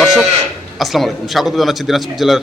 দর্শক আসসালামু আলাইকুম। স্বাগত জানাচ্ছি দিনাজপুর জেলার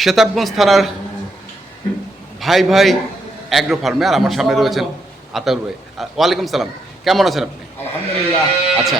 শেতাবগঞ্জ থানার ভাই ভাই অ্যাগ্রো ফার্মে আর আমার সামনে রয়েছেন আতাউর ভাই। ওয়ালাইকুম সালাম। কেমন আছেন আপনি? আলহামদুলিল্লাহ। আচ্ছা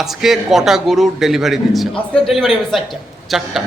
আজকে কটা গরু ডেলিভারি দিচ্ছেন আজকে ডেলিভারি হবে চারটা। চারটা।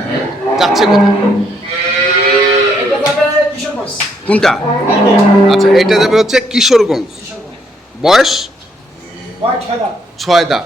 যাচ্ছে কোথায়? কোনটা? আচ্ছা এটা যাবে হচ্ছে কিশোরগঞ্জ। বয়স? ছয় দা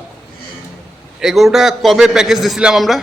এই গরুটা কবে প্যাকেজ দিছিলাম আমরা?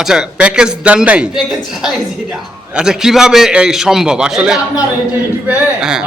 আচ্ছা প্যাকেজ দেন নাই? আচ্ছা কীভাবে এই সম্ভব? আসলে হ্যাঁ।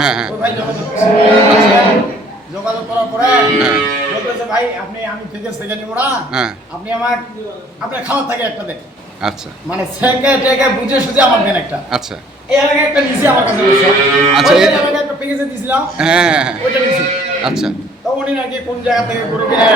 হ্যাঁ, হ্যাঁ। যোগাযোগ করার পরে হ্যাঁ। বলতেছে ভাই আপনি আমি প্যাকেজ থেকে নিব না। হ্যাঁ। আপনি আমার আপনার খাবার থেকে একটা দেন। আচ্ছা। মানে সেকে টেকে বুঝে সুঝে আমার দেন একটা। আচ্ছা। এই এলাকায় একটা নিচে আমার কাছে আচ্ছা, একটা প্যাকেজে হ্যাঁ হ্যাঁ। ওইটা আচ্ছা। তো উনি নাকি কোন জায়গা থেকে গরু কিনে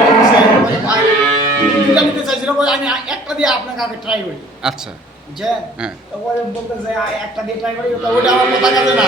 দুটা নিতে চাইছিল আমি একটা দিয়ে আপনাকে আগে ট্রাই করি। আচ্ছা? হ্যাঁ। বলতেছে, একটা দিয়ে ট্রাই করি। তো ওটা আমার কথা কাজে না।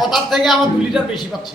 কথার থেকে আমার দু লিটার বেশি পাচ্ছি।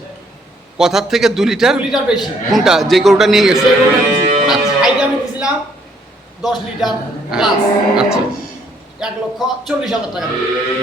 কথার থেকে দু লিটার দু লিটার বেশি। কোনটা? যে গরুটা নিয়ে গেছে? সাইডে আমি দিয়েছিলাম দশ লিটার প্লাস আচ্ছা। এক লক্ষ চল্লিশ হাজার টাকা।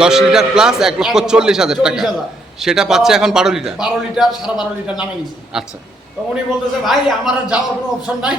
দশ লিটার প্লাস এক লক্ষ চল্লিশ হাজার টাকা। 40,000 সেটা পাচ্ছে এখন বারো লিটার বারো লিটার সাড়ে বারো লিটার নামে নিয়েছি। আচ্ছা। তো উনি বলতেছে ভাই আমার যাওয়ার কোনো অপশন নাই।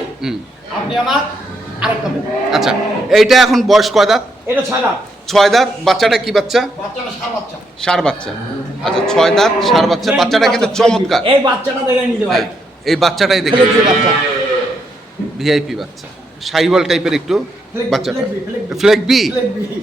আপনি আমার আরেকটা দেন। আচ্ছা এইটা এখন বয়স কয় দাঁত? এটা ছয় লাখ ছয় দাঁত বাচ্চাটা কি বাচ্চা? সার বাচ্চা। আচ্ছা ছয় দাঁত সার বাচ্চা। বাচ্চাটা কিন্তু চমৎকার। এই বাচ্চাটা দেখে নিতে ভাই। এই বাচ্চাটাই দেখে বাচ্চা। ভিআইপি বাচ্চা। সাইওয়াল টাইপের একটু বাচ্চাটা। ফ্লেগ বি।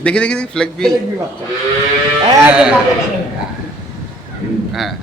দেখি দেখি দেখি ফ্লেগ বি। ফ্লেগবি বাচ্চা। এই যে বাচ্চা। দেখেন। হ্যাঁ।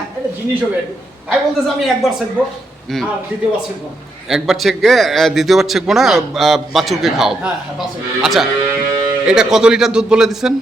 না, এটা জিনিস হবে। ভাই বলতেছে আমি একবার শিখব আর দ্বিতীয়বার শিখব একবার দ্বিতীয়বার ছেঁকবো না বাছুরকে হ্যাঁ হ্যাঁ বাস হবে। আচ্ছা এটা কত লিটার দুধ বলে দিচ্ছেন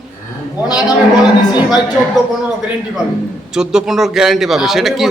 চোদ্দ পনেরো গ্যারেন্টি পাবে। হ্যাঁ, সেটা কি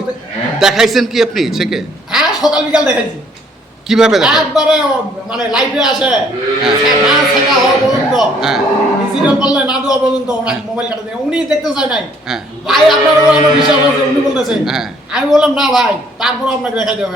দেখাইছেন কি আপনি ছেঁকে? হ্যাঁ সকাল বিকাল দেখাইছি। কীভাবে দেখেন? একবারে মানে লাইভে আসে। হ্যাঁ। না শেখা হওয়া পর্যন্ত হ্যাঁ। ডিজিটাল পারলে না দেওয়া পর্যন্ত ওনাকে মোবাইল কাটা দেয়। উনি দেখতে চায় নাই। হ্যাঁ। ভাই আপনার উপর আমার বিশ্বাস আছে উনি বলতেছে। হ্যাঁ। আমি বললাম না ভাই তারপর আপনাকে দেখাই দেবে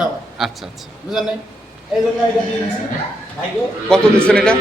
আচ্ছা আচ্ছা। বুঝলেন নাই? এই জন্য এটা দিয়ে দিচ্ছি। কত দিচ্ছেন এটা?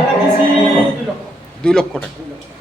এটা দুই লক্ষ। দুই লক্ষ টাকা।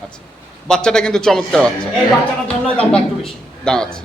আচ্ছা। বাচ্চাটা কিন্তু চমৎকার বাচ্চা। এই বাচ্চাটার জন্য দামটা একটু বেশি। দাম আছে।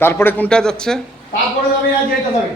তারপরে কোনটা যাচ্ছে? তারপরে আমি আজ এটা যাবে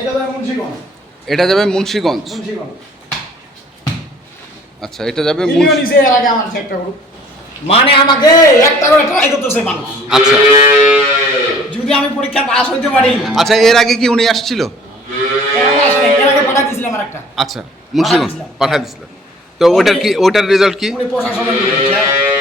এটা যাবে মুন্সিগঞ্জ। এটা যাবে মুন্সিগঞ্জ? মুন্সিগঞ্জ। আচ্ছা এটা যাবে মুন্সি এর আগে আমার মানে আমাকে একটা করে ট্রাই করতেছে মানুষ। আচ্ছা। যদি আমি পরীক্ষা পাস হইতে পারি। আচ্ছা এর আগে কি উনি আসছিল? এর আগে আর একটা। আচ্ছা মুন্সিগঞ্জ দিছিলাম। পাঠা দিছিলেন তো ওটার কি ওটার রেজাল্ট কি? উনি প্রশাসনের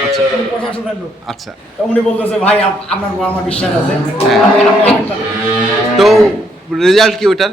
আচ্ছা। উনি প্রশাসনের লোক। আচ্ছা। তো উনি বলতেছে ভাই আপনার উপর আমার বিশ্বাস আছে। হ্যাঁ। তো রেজাল্ট কি ওটার?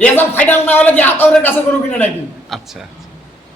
রেজাল্ট ফাইনাল না হলে কি আতাউরের কাছে কোনো কিনে নাকি আচ্ছা।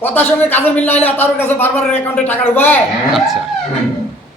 কথার সঙ্গে কাজে মিল না হলে আতাউরের কাছে বারবার অ্যাকাউন্টে টাকা ঢুকায় আচ্ছা।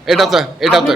এটা তো এটা তো।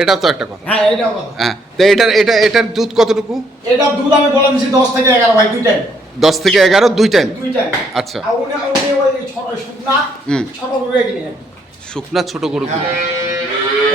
এটা তো একটা কথা। হ্যাঁ এটাও কথা। হ্যাঁ তো এটার এটা এটার দুধ কতটুকু? এটা দুধ আমি বলে দিচ্ছি দশ থেকে এগারো ভাই দুই টাইম দশ থেকে এগারো দুই টাইম দুই টাইম আচ্ছা। আর উনি উনি ওই ছোট শুকনা ছোট গরু কিনে শুকনা ছোট গরু কিনে।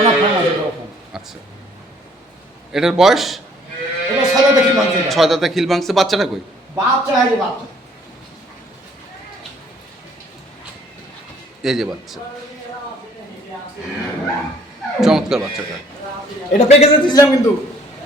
আছে আচ্ছা। এটার বয়স? ছয় দাঁতে খিল ভাঙছে বাচ্চাটা কই? এই যে বাচ্চা। চমৎকার বাচ্চাটা। এটা প্যাকেজে দিয়েছিলাম কিন্তু।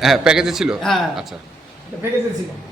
হ্যাঁ প্যাকেজে ছিল? হ্যাঁ। আচ্ছা।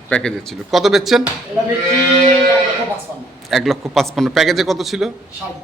প্যাকেজে ছিল। কত বেচছেন? এক লক্ষ পাঁচপান্ন। প্যাকেজে কত ছিল। ষাট।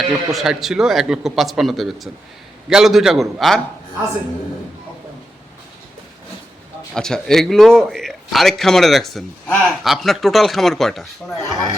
এক লক্ষ ষাট ছিল এক লক্ষ পাঁচপান্নতে বেচছেন। গেল দুইটা গরু। আর? আছে। আচ্ছা এগুলো আরেক খামারে রাখছেন? হ্যাঁ। আপনার টোটাল খামার কয়টা?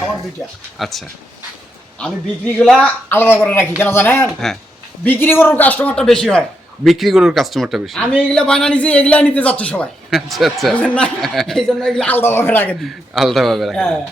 আমার দুইটা। আচ্ছা। আমি বিক্রিগুলা আলাদা করে রাখি কেন জানেন? হ্যাঁ। বিক্রি করার কাস্টমারটা বেশি হয়। বিক্রি গরুর কাস্টমারটা বেশি। আমি এগুলা বায়না নিছি এগুলা নিতে যাচ্ছে সবাই। আচ্ছা আচ্ছা। এই জন্য এগুলা আলাদাভাবে রাখে দিই। আলাদাভাবে রাখেন হ্যাঁ।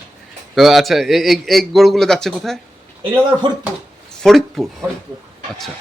তো আচ্ছা এই- এই গরুগুলো যাচ্ছে কোথায়? এগুলো ধর ফরিদপুর। ফরিদপুর? ফরিদপুর। আচ্ছা।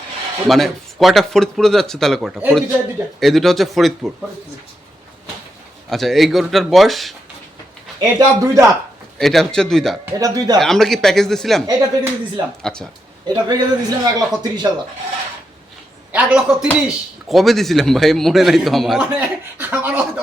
মানে কয়টা ফরিদপুরে যাচ্ছে তাহলে কয়টা? এই এই দুটো হচ্ছে ফরিদপুর। আচ্ছা এই গরুটার বয়স? এটা দুই দাঁত। এটা হচ্ছে দুই দাঁত। এটা দুই দাঁত। আমরা কি প্যাকেজ দিছিলাম? এটা প্যাকেজে দিয়েছিলাম আচ্ছা। এটা প্যাকেজে দিয়েছিলাম এক লক্ষ তিরিশ হাজার। এক লক্ষ তিরিশ। কবে দিছিলাম ভাই? মনে নাই তো আমার। মানে আমার হয়তো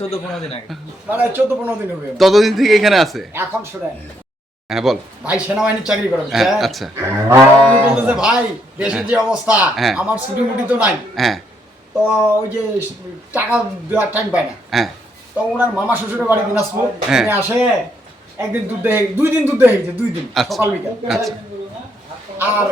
চোদ্দ পনেরো দিন আগে। মানে চোদ্দ পনেরো দিন হবে। ততদিন থেকে এখানে আছে? এখন শুনেন। হ্যাঁ বল। ভাই সেনাবাহিনীর চাকরি করে হ্যাঁ বুঝছেন? আচ্ছা। বলতেছে ভাই দেশের যে অবস্থা হ্যাঁ। আমার ছুটি মুটি তো নাই। হ্যাঁ। তো ওই যে টাকা দেওয়ার টাইম পায় না। হ্যাঁ। তো ওনার মামা শ্বশুরের বাড়ি দিনাজপুর। হ্যাঁ। উনি আসে একদিন দুধ দেহে দুই দিন দুধ দেহে দুই দিন আচ্ছা। সকাল বিকাল। আচ্ছা আর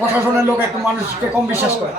প্রশাসনের লোক একটু মানুষকে কম বিশ্বাস করে।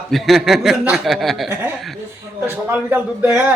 সকাল বিকাল দুধ দেহে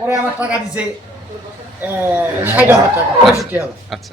পরে আমার টাকা দিছে ষাট হাজার টাকা পঁয়ষট্টি হাজার। আচ্ছা।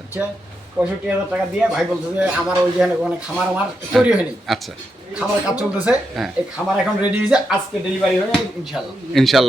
পঁয়ষট্টি হাজার টাকা দিয়ে ভাই বলছে যে আমার ওই যে ওখানে খামার আমার তৈরি হয়নি। আচ্ছা। খামার কাজ চলতেছে। হ্যাঁ। এই খামার এখন রেডি হয়েছে আজকে ডেলিভারি হয়ে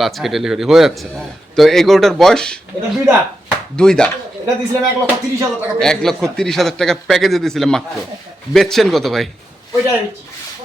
আজকে ডেলিভারি হয়ে যাচ্ছে। তো এই গরুটার বয়স? এটা দুই দাঁত। দুই দাঁত। এটা এক লক্ষ তিরিশ হাজার টাকা এক লক্ষ তিরিশ হাজার টাকা প্যাকেজে দিয়েছিলাম মাত্র। বেচছেন কত ভাই? ওইটাই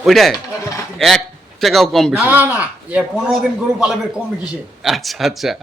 ওইটাই? এক টাকাও কম বেশি না না? এ পনেরো দিন গরু পালাবে কম কিসে আচ্ছা আচ্ছা।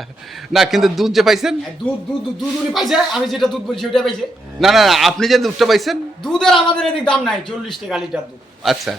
না কিন্তু দুধ যে পাইছেন? দুধ দুধ দুধ- উনি পাইছে আমি যেটা দুধ বলছি ওইটা পাইছে। না না আপনি যে দুধটা পাইছেন? দুধের আমাদের এদিক দাম নাই চল্লিশ টাকা লিটার দুধ। আচ্ছা।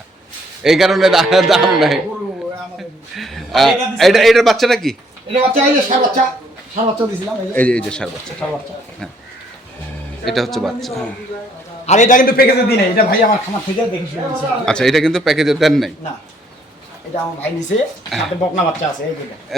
এই কারণে দাম নাই। এটা এটার বাচ্চাটা কি এই যে সার বাচ্চা সার এই যে। এই যে এই যে সার বাচ্চা। সার এটা হচ্ছে বাচ্চা। আর এটা কিন্তু প্যাকেজে দিনে এটা ভাই আমার খামার থেকে দেখে শুনে আচ্ছা এটা কিন্তু প্যাকেজে দেন নাই? না এটা আমার ভাই নিছে সাথে বকনা বাচ্চা আছে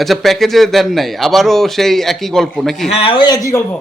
আচ্ছা প্যাকেজে দেন নাই আবারও সেই একই গল্প নাকি? হ্যাঁ ওই একই গল্প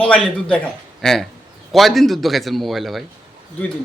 মোবাইলে দুধ দেখায়। হ্যাঁ। কয়দিন দুধ খাইছেন মোবাইলে ভাই? দুই দিন।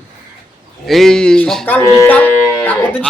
এই সকাল বিকাল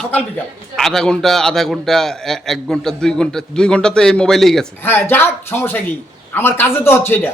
সকাল বিকাল। আধা ঘণ্টা আধা ঘণ্টা এক ঘণ্টা দুই ঘণ্টা দুই ঘণ্টা তো এই মোবাইলেই গেছে। হ্যাঁ যাক সমস্যা কি? আমার কাজে তো হচ্ছে এটা।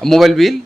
মোবাইল বিল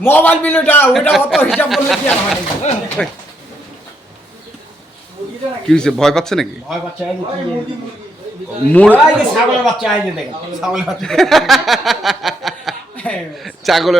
মোবাইল বিল ওটা ওটা অত হিসাব করলে কি আর হয় কি হয়েছে ভয় পাচ্ছে নাকি? ভয় বাচ্চা এই যে কি এই যে- মূল এই যে ছাগলের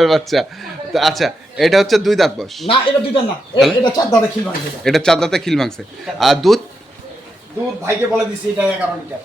বাচ্চা। তো আচ্ছা এটা হচ্ছে দুই দাঁত বয়স। না এটা দুইটা না। এটা চার দাদা খিল ভাঙছে এটা। চার দাঁতে খিল ভাঙছে। আর দুধ? দুধ ভাইকে বলে দিছি এটা এগারো লিটার।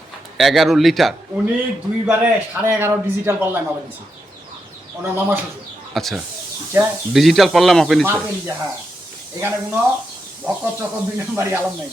এগারো লিটার। উনি দুইবারে সাড়ে এগারো ডিজিটাল পাল্লায় মাপে দিছি ওনার মামা শ্বশুর। আচ্ছা? ডিজিটাল আপনি নিচ্ছে মাপে নিজে হ্যাঁ। এখানে কোনো ভকত চকর দুই নম্বরই আলম নাই।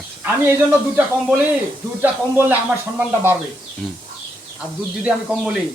আচ্ছা। আমি এই জন্য দুধটা কম বলি দুধটা কম বললে আমার সম্মানটা বাড়বে। আর দুধ যদি আমি কম বলি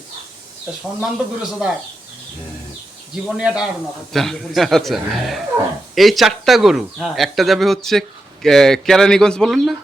সম্মান তো দূরে সদা জীবন না আচ্ছা এই চারটা গরু হ্যাঁ। একটা যাবে হচ্ছে কেরানীগঞ্জ বললেন না?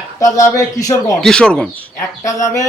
একটা যাবে কিশোরগঞ্জ। কিশোরগঞ্জ। একটা যাবে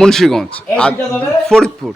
মুন্সিগঞ্জ। আর ফরিদপুর।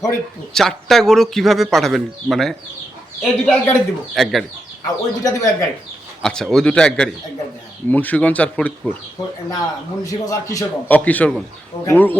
চারটা গরু কীভাবে পাঠাবেন? মানে এই দুটা এক গাড়ি দিব। এক গাড়ি। আর ওই দুটা দিব এক গাড়ি। আচ্ছা ওই দুটো এক গাড়ি? হ্যাঁ। মুন্সীগঞ্জ আর ফরিদপুর? না মুন্সিগঞ্জ আর কিশোরগঞ্জ। ও কিশোরগঞ্জ।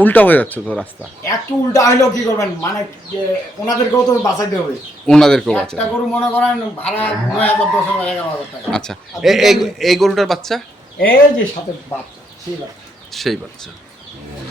উল্টা হয়ে যাচ্ছে তো রাস্তা? একটু উল্টা হইলেও কি করবেন? মানে ওনাদেরকেও তো বাঁচাইতে হবে। ওনাদেরকেও আছে একটা গরু মনে করেন ভাড়া নয় হাজার দশ হাজার এগারো হাজার টাকা। আচ্ছা এই এই গরুটার বাচ্চা? এই যে সাথে বাচ্চা সেই বাচ্চা। সেই বাচ্চা।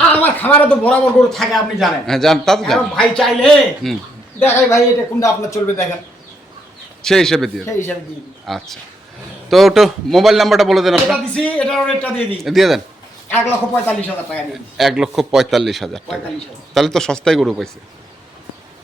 আর আমার খামারে তো বরাবর গরু থাকে আপনি জানেন। হ্যাঁ জান তা তো ভাই চাইলে দেখাই ভাই এটা কোনটা আপনার চলবে দেখেন। সেই হিসেবে দিয়ে সেই হিসাবে দিয়ে দিই। আচ্ছা। তো ওটা মোবাইল নাম্বারটা বলে দেন আপনি। দিছি এটার রেটটা দিয়ে দিই দিয়ে দেন। এক লক্ষ পঁয়তাল্লিশ হাজার টাকা এক লক্ষ পঁয়তাল্লিশ হাজার টাকা। তাহলে তো সস্তায় গরু পাইছে।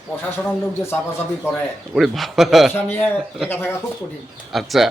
প্রশাসনের লোক যে চাপাচাপি করে ওরে বাবা। নিয়ে টেকা থাকা খুব কঠিন। আচ্ছা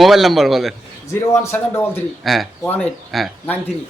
মোবাইল নাম্বার বলেন। Zero one seven double three হ্যাঁ। ওয়ান এইট হ্যাঁ। Nine three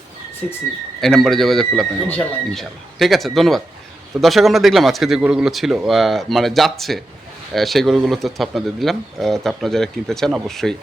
six three. এই নাম্বারে যোগাযোগ করলে আপনাকে ইনশাল্লাহ, ইনশাল্লাহ ঠিক আছে ধন্যবাদ। তো দর্শক আমরা দেখলাম আজকে যে গরুগুলো ছিল মানে যাচ্ছে সেই গরুগুলোর তথ্য আপনাদের দিলাম। তো আপনারা যারা কিনতে চান অবশ্যই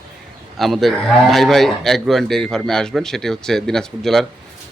আমাদের ভাই ভাই অ্যাগ্রো অ্যান্ড ডেয়ারি ফার্মে আসবেন সেটি হচ্ছে দিনাজপুর জেলার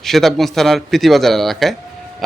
সেতাবগঞ্জ থানার প্রীতিবাজার এলাকায়।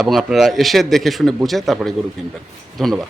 এবং আপনারা এসে দেখে শুনে বুঝে তারপরে গরু কিনবেন। ধন্যবাদ।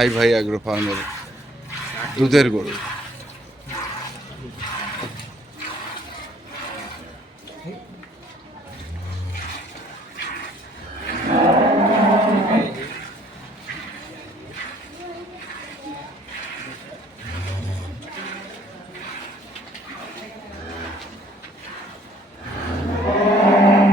ভাই ভাই অ্যাগ্রো ফার্মের দুধের গরু।